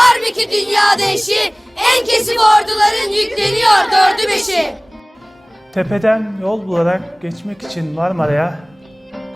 Halbuki dünyada eşi en kesif orduların yükleniyor dördü beşi. Tepeden yol bularak geçmek için Marmara'ya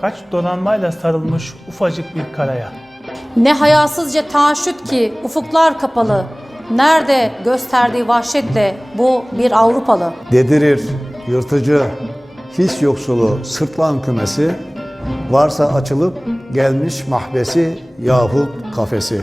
kaç donanmayla sarılmış ufacık bir karaya. Ne hayasızca taşüt ki ufuklar kapalı. Nerede gösterdiği vahşetle bu bir Avrupalı. Dedirir yırtıcı, his yoksulu sırtlan kümesi, varsa açılıp gelmiş mahbesi yahut kafesi.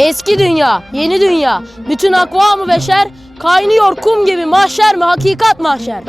Eski dünya, yeni dünya, bütün akvamı beşer, kaynıyor kum gibi mahşer mi hakikat mahşer.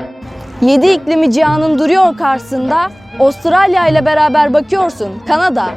Yedi iklimi cihanın duruyor karşısında. Avustralya ile beraber bakıyorsun Kanada.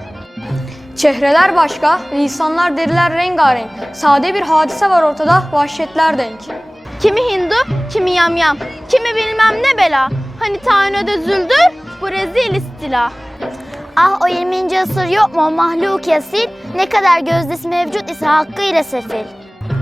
Çehreler başka, lisanlar deriler rengarenk. Sade bir hadise var ortada, vahşetler denk. Kimi Hindu, kimi yamyam, kimi bilmem ne bela. Hani tainoda züldür, bu rezil istila. Ah o 20. asır yok mu o mahluk yasil, ne kadar gözdesi mevcut ise hakkıyla sefil.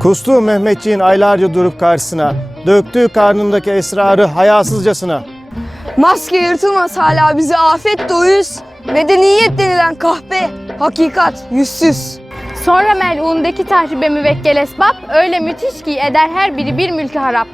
Kustu Mehmetçiğin aylarca durup karşısına, döktüğü karnındaki esrarı hayasızcasına. Maske yırtılmaz hala bize afet de uyuz. Medeniyet denilen kahpe, hakikat yüzsüz. Sonra melundaki tahribe müvekkel esbab, öyle müthiş ki eder her biri bir mülkü harap.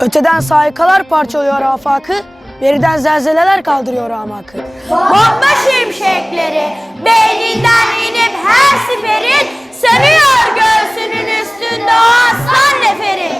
Öteden saikalar parçalıyor afakı, beriden zelzeleler kaldırıyor amakı. Bomba şimşekleri beyninden inip her siperin sönüyor göğsünün üstünde o aslan neferi.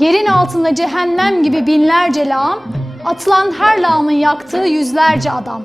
Yerin altında cehennem gibi binlerce lağım, atılan her lağımın yaktığı yüzlerce adam.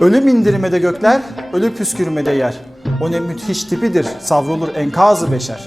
Ölüm indirmede gökler, ölü püskürmede yer. O ne müthiş tipidir, savrulur enkazı beşer.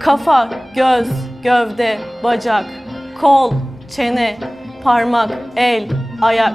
Kafa, göz, gövde, bacak, kol, çene, parmak, el, ayak.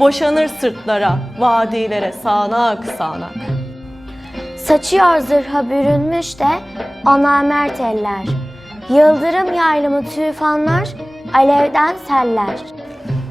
Boşanır sırtlara, vadilere sağanak sağanak. Saçıyor zırha bürünmüş de ona mert eller. Yıldırım yaylımı tüfanlar, alevden seller.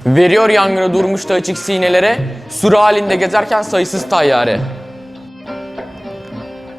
Veriyor yangını durmuştu açık sinelere, sürü halinde gezerken sayısız tayyare.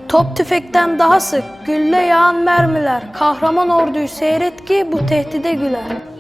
Top tüfekten daha sık, gülle yağan mermiler. Kahraman orduyu seyret ki bu tehdide güler.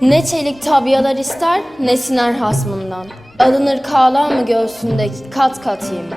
Ne çelik tabyalar ister, ne siner hasmından. Alınır kağla mı göğsündeki kat kat yemin.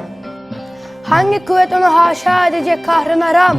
Hangi kuvvet onu haşa edecek kahrına ram?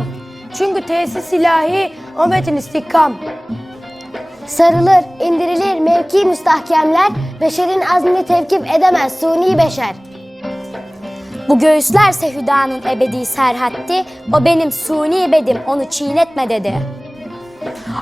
Çünkü tesis ilahi o metin istikam. Sarılır, indirilir mevki müstahkemler, beşerin azmini tevkif edemez suni beşer. Bu göğüslerse hüdanın ebedi serhatti, o benim suni bedim, onu çiğnetme dedi.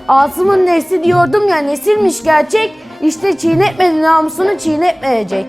Ağzımın nesli diyordum ya nesilmiş gerçek, işte çiğnetmedi namusunu çiğnetmeyecek.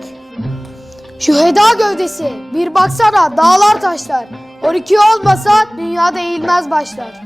Şüheda gövdesi, bir baksana dağlar taşlar. 12 olmasa dünyada eğilmez başlar.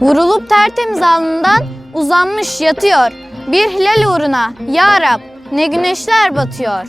Vurulup tertemiz alnından uzanmış yatıyor. Bir hilal uğruna, Ya Rab, ne güneşler batıyor.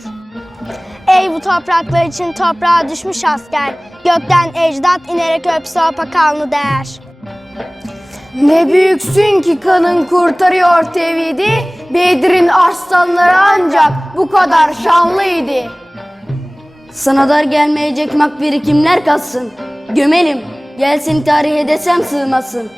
Ey bu topraklar için toprağa düşmüş asker, gökten ecdat inerek öpse o pakalını değer. Ne büyüksün ki kanın kurtarıyor tevhidi, Bedir'in arslanları ancak bu kadar şanlıydı. Sana dar gelmeyecek makbiri kimler katsın? Gömelim, gelsin tarihe desem sığmasın.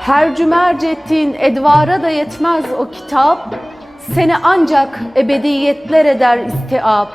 Her cümerc ettiğin edvara da yetmez o kitap. Seni ancak ebediyetler eder istiab.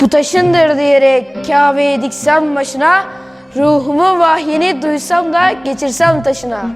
Bu taşındır diyerek Kabe'yi diksem başına, ruhumu vahyini duysam da geçirsem taşına.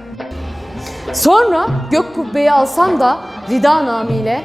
Sonra gök kubbeyi alsam da rida namiyle,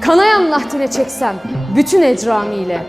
kanayan nahtine çeksem bütün ecramiyle.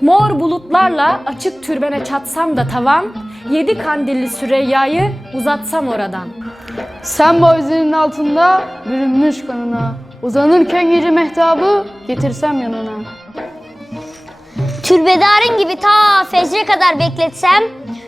Mor bulutlarla açık türbene çatsam da tavan, yedi kandilli Süreyya'yı uzatsam oradan. Sen boyzunun altında bürünmüş kanına, uzanırken gece mehtabı getirsem yanına. Türbedarın gibi ta fecre kadar bekletsem,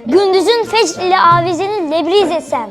gündüzün fecr ile avizeni lebriz etsem.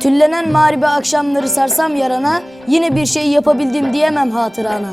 Tüllenen mağribe akşamları sarsam yarana, yine bir şey yapabildim diyemem hatırana.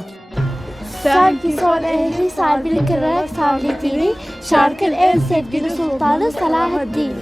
Sanki son ehli sarbili kırarak savletini, şarkın en sevgili sultanı Salahaddin.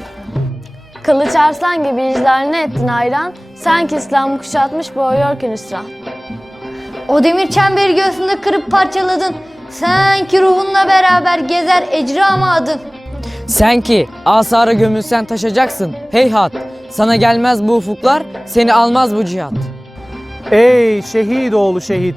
Kılıç arslan gibi icraline ettin hayran, sanki İslam'ı kuşatmış boğuyorken hüsran. O demir çemberi göğsünde kırıp parçaladın, sanki ruhunla beraber gezer ecrama adın. Sen ki asara gömülsen taşacaksın, heyhat. Sana gelmez bu ufuklar, seni almaz bu cihat. Ey şehit oğlu şehit,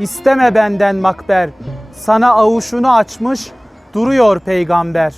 isteme benden makber. Sana avuşunu açmış, duruyor peygamber.